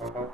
Oh,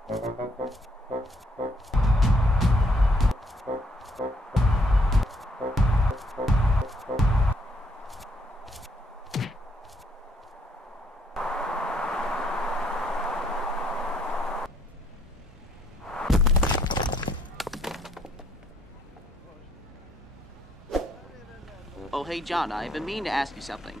hey, Jon, I've been meaning to ask you something.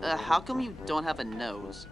Uh, how come you don't have a nose?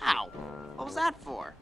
Ow! What was that for?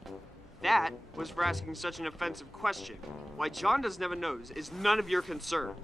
That was for asking such an offensive question. Why Jon doesn't have a nose is none of your concern.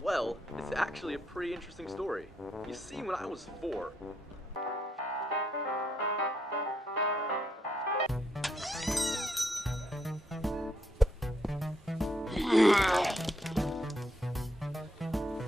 Well, it's actually a pretty interesting story. You see, when I was four,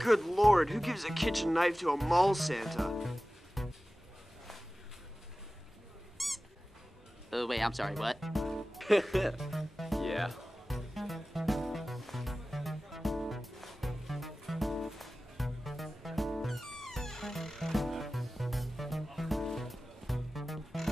Good lord, who gives a kitchen knife to a mall Santa? Oh, wait, I'm sorry, what? yeah.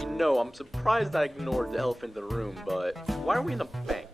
You know, I'm surprised I ignored the elephant in the room, but why are we in a bank?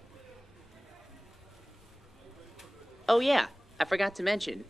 Oh, yeah, I forgot to mention.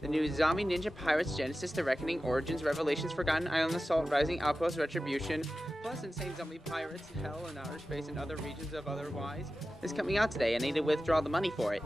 The new Zombie Ninja Pirates Genesis The Reckoning Origins Revelations Forgotten Island Assault Rising Outpost Retribution plus Insane Zombie Pirates Hell and Outer Space and other regions of otherwise is coming out today. And I need to withdraw the money for it.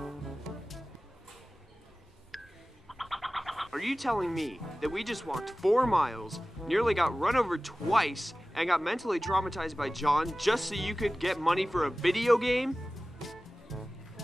Are you telling me that we just walked four miles, nearly got run over twice, and got mentally traumatized by Jon just so you could get money for a video game?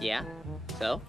Yeah? So?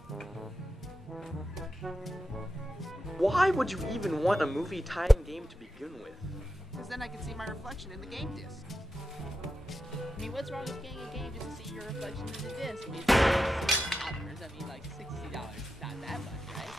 Why would you even want a movie tie-in game to begin with? Because then I can see my reflection in the game disc. I mean, what's wrong with getting a game just to see your reflection in the disc? I mean, dollars. I mean, like sixty dollars is not that much, right?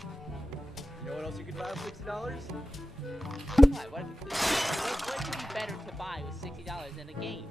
You know what else you could buy with sixty dollars? What? What, what, what could be better to buy with sixty dollars than a game?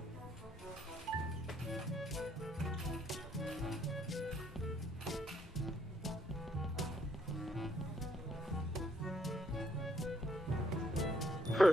Hey,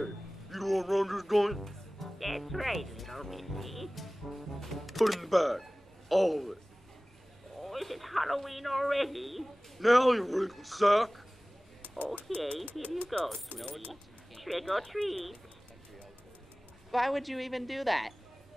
you don't want to run this joint? That's right, little missy. Put it in the bag. All of it. Oh, is it Halloween already? Now you wrinkle sack. Okay, here you go, sweetie. Trick or treat. Why would you even do that?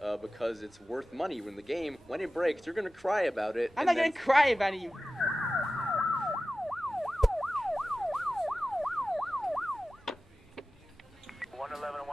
Uh, because it's worth money when the game, when it breaks, you're gonna cry about it. I'm not then- gonna cry about it, you.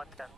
One eleven, one ten.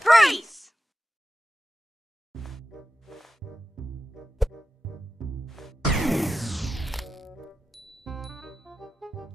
Freeze!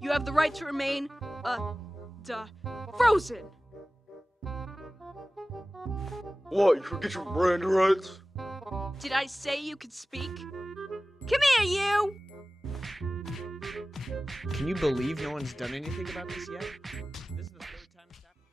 You have the right to remain, uh, duh, frozen. What? You forget your Miranda rights? Did I say you could speak? Come here, you! Can you believe no one's done anything about this yet? This is the third time it's happened.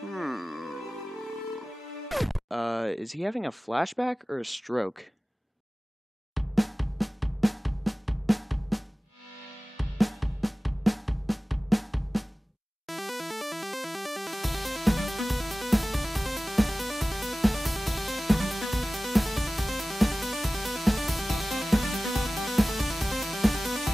Hmm. Uh, is he having a flashback or a stroke?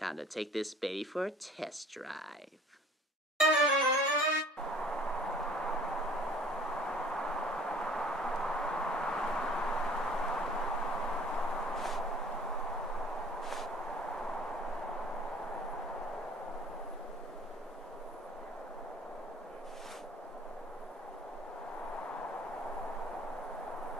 Time to take this baby for a test drive.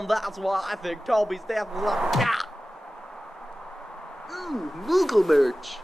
And that's why I think Toby's death was a. Ooh, Moogle merch.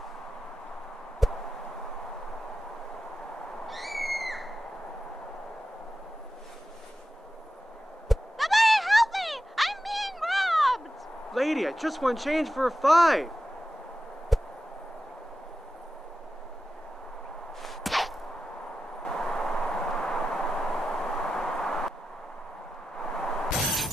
Somebody help me! I'm being robbed! Lady, I just want change for a five.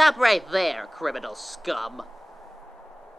Stop right there, criminal scum.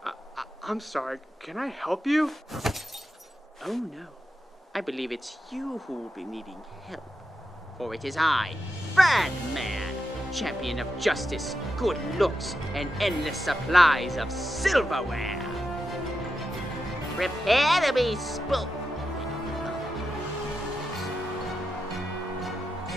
I, I, I'm sorry. Can I help you? Oh no. I believe it's you who will be needing help. For it is I, Bad Man, champion of justice, good looks, and endless supplies of silverware. Prepare to be spooked.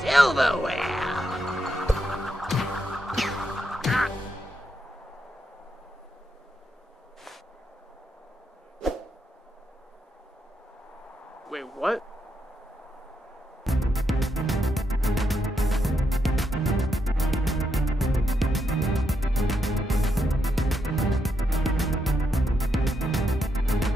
Silverware! Wait, what?